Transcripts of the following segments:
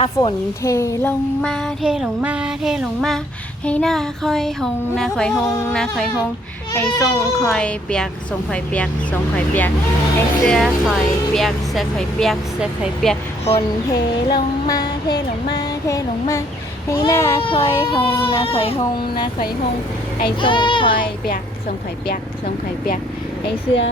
อาฝนเทลงมาเทลงมาเทลงมา ให้หน้าคอยหงหน้าคอยหงหน้าคอยหงให้ทรงคอยเปียกทรงคอยเปียกทรงคอยเปียกให้เสื้อคอยเปียกเสื้อคอยเปียกเสื้อคอยเปียกฝนเทลงมาเทลงมาเทลงมาให้หน้าคอยหงหน้าคอยหงหน้าคอยหงให้ทรงคอยเปียกทรงคอยเปียกทรงคอยเปียกให้เสื้อ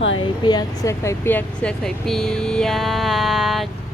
คอยเปียกเสื้อคอยเปียกเสื้อคอยเปียก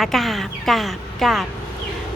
อากาบกาบกาบ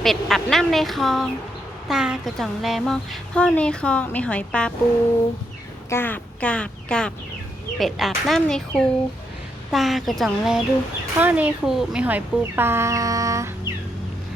เป็ดอาบน้ำในคลอง ตากระจ่องแลมอง พ่อในคลองมีหอยปลาปูกาบกาบกาบเป็ดอาบน้ำในคู ตากระจ่องแลดูพ่อในคูมีหอยปูปลา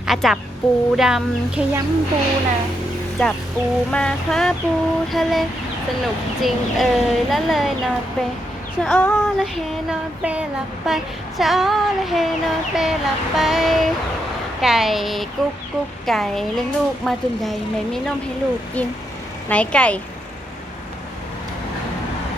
อาจับปูดำขย้ำปูนะจับปูมาคว้าปูทะเลสนุกจริงเอ่ยแล้วเลยนอนเปชะอ้อละเฮนอนเปหลับไปชะอ้อละเฮนอนเป หลับไป ไก่กุ๊กกุ๊กไก่เลี้ยงลูกมาจนใหญ่ไม่มีนมให้ลูกกิน ไหนไก่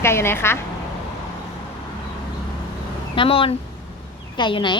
ไก่อยู่ไหนคะน้ำมนต์ไก่อยู่ไหน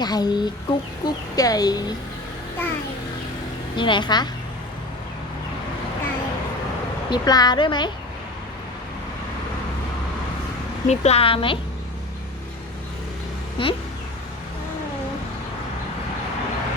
ไก่กุ๊กกุ๊กไก่ไก่อยู่ไหนคะไก่มีปลาด้วยไหมมีปลาไหมหืม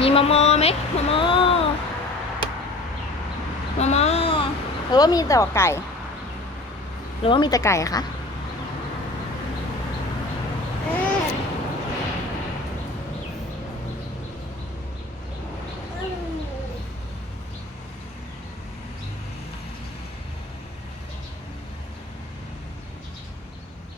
มีมอมอไหมมอมอมออหรือว่ามีแต่ไก่ หรือว่ามีแต่ไก่คะเอ๊